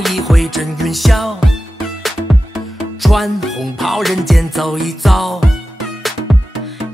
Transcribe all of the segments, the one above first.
一回真云霄，穿红袍人间走一遭。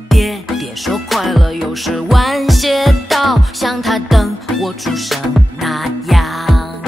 爹爹说快乐有时晚些到，像他等我出生那样。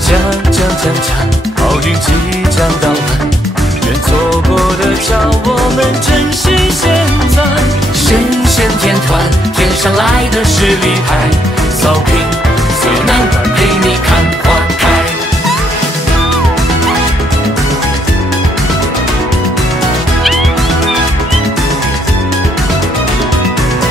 锵锵锵锵，好运即将到来，愿错过的叫我们珍惜现在。神仙天团，天上来的实力，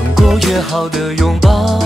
等过约好的拥抱，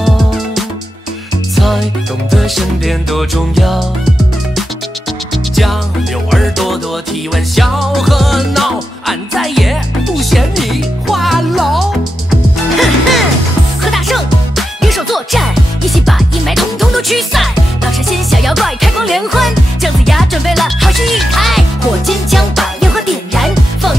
才懂得身边多重要。将六耳朵朵提问笑和闹，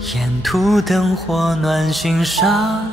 沿途灯火暖心上，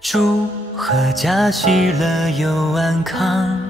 祝阖家喜乐又安康。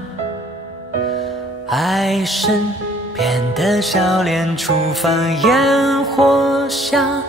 爱身边的笑脸，厨房烟火香，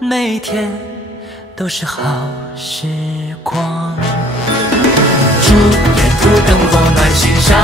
每天都是好时光。祝沿途灯火暖心上，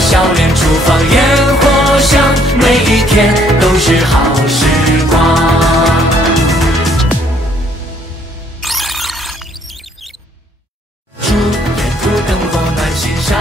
笑脸，厨房烟火香，每一天都是好时光。祝沿途灯火暖心上，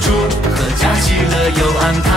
祝阖家喜乐又安康。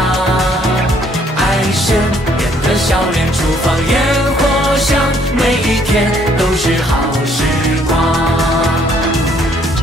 爱身边的笑脸，厨房烟火香，每一天都是好时光。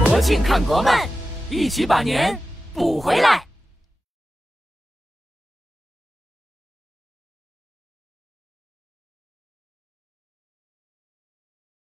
国庆看国漫，一起把年补回来。